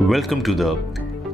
Welcome to the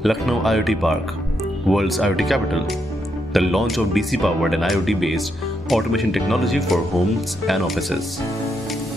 Lucknow IoT Park, world's IoT capital, the launch of DC powered and IoT based automation technology for homes and offices,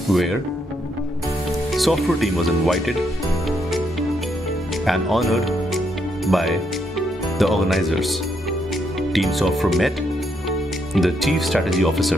where Softpro team was invited and honored by the organizers. Team Softpro met the Chief Strategy Officer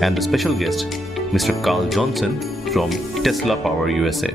and the special guest, Mr. Carl Johnson from Tesla Power USA.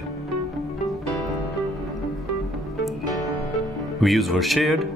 Views were shared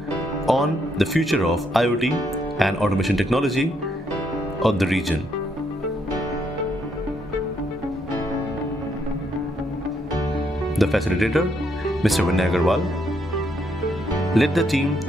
on the future of IoT and automation technology of the region. The facilitator, Mr. Vinay Agarwal, led the team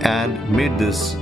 and made this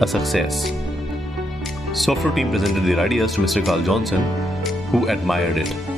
a success. Softpro team presented their ideas to Mr. Carl Johnson, who admired it.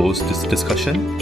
Post this discussion,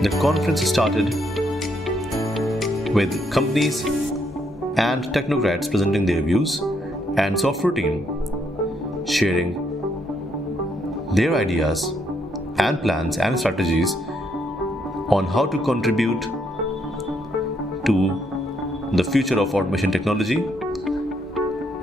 the conference started with companies and technocrats presenting their views and Softpro team sharing their ideas and plans and strategies on how to contribute to the future of automation technology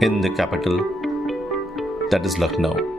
in the capital that is Lucknow.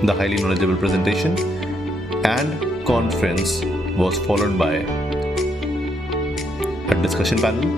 The highly knowledgeable presentation and conference was followed by a discussion panel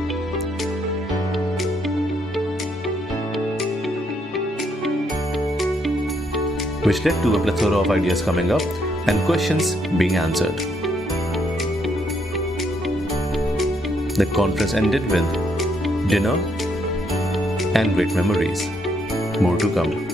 which led to a plethora of ideas coming up and questions being answered. The conference ended with dinner and great memories. More to come.